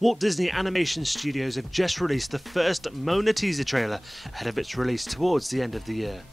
Walt Disney Animation Studios have just released the first Moana teaser trailer ahead of its release towards the end of the year.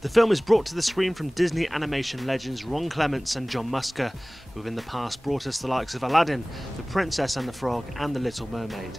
The film is brought to the screen from Disney animation legends Ron Clements and John Musker, who have in the past brought us the likes of Aladdin, The Princess and the Frog, and The Little Mermaid.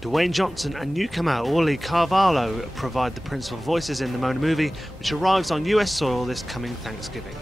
Dwayne Johnson and newcomer Auli'i Cravalho provide the principal voices in the Moana movie, which arrives on US soil this coming Thanksgiving.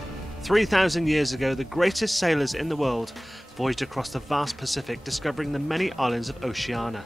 3,000 years ago, the greatest sailors in the world voyaged across the vast Pacific, discovering the many islands of Oceania.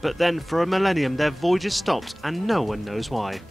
But then, for a millennium, their voyages stopped, and no one knows why.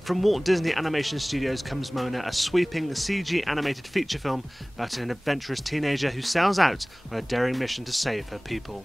From Walt Disney Animation Studios comes Moana, a sweeping CG animated feature film about an adventurous teenager who sails out on a daring mission to save her people.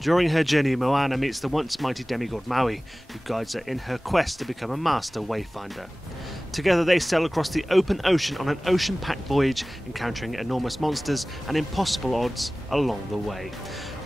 During her journey, Moana meets the once mighty demigod Maui, who guides her in her quest to become a master wayfinder. Together, they sail across the open ocean on an ocean packed voyage, encountering enormous monsters and impossible odds along the way.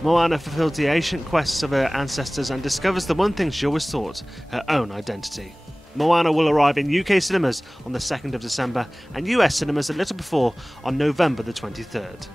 Moana fulfills the ancient quests of her ancestors and discovers the one thing she always thought her own identity. Moana will arrive in UK cinemas on the 2nd of December and US cinemas a little before on November the 23rd.